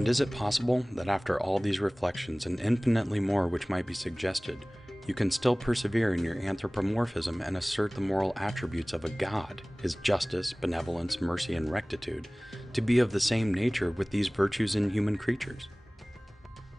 And is it possible that after all these reflections and infinitely more which might be suggested, you can still persevere in your anthropomorphism and assert the moral attributes of a God, his justice, benevolence, mercy, and rectitude, to be of the same nature with these virtues in human creatures?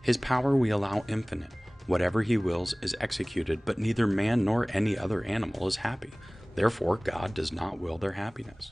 His power we allow infinite. Whatever he wills is executed, but neither man nor any other animal is happy. Therefore, God does not will their happiness.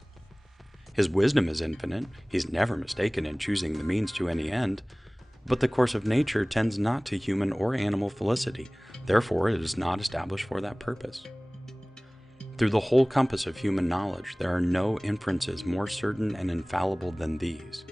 His wisdom is infinite. He's never mistaken in choosing the means to any end. But the course of nature tends not to human or animal felicity. Therefore, it is not established for that purpose. Through the whole compass of human knowledge, there are no inferences more certain and infallible than these.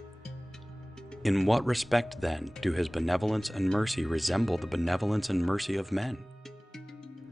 In what respect, then, do his benevolence and mercy resemble the benevolence and mercy of men?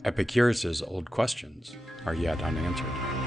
Epicurus's old questions are yet unanswered.